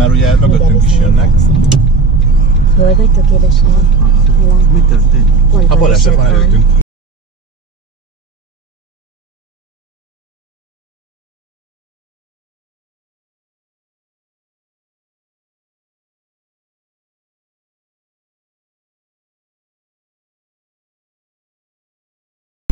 mert ugye mögöttünk is jönnek. Jól vagytok, édesanyám? Mi történt? Ha baleset van előttünk.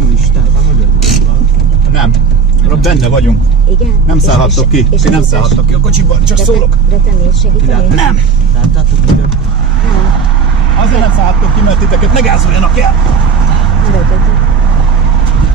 Úristen, a van. Nem. Benne vagyunk. Igen? Nem szállhattok ki. és- Ti nem szállhattok ki a kocsiban, csak De szólok. De te segíteni? Nem. Nem. Azért nem szállhattok ki, mert titeket megázoljanak el. Maradjatok.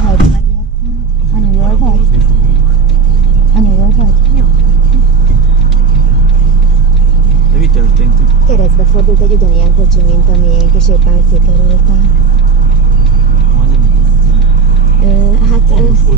Majd megijedtem. Anyu, jól vagy? Anyu, jól vagy? Jó. De mi történt? Keresztbe fordult egy ugyanilyen kocsi, mint a miénk, és éppen kikerültem.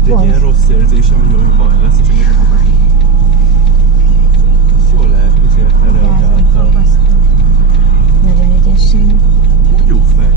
Egy ilyen rossz érzésem, hogy olyan baj lesz, csak ezt jól lehet, hogy reagálta. Nagyon ügyesen. Úgy jó fej.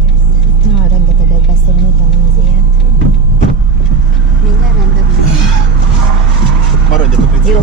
Na, rengeteget beszélni, utána az ilyet. Minden rendben van. Maradjatok egy Jó.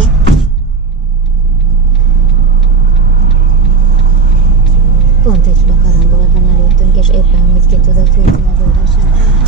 Pont egy karambol van előttünk, és éppen, hogy ki tudod húzni az oldalsát.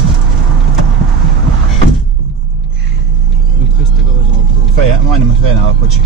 feja, majdnem a fejnál a kocsi.